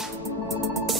した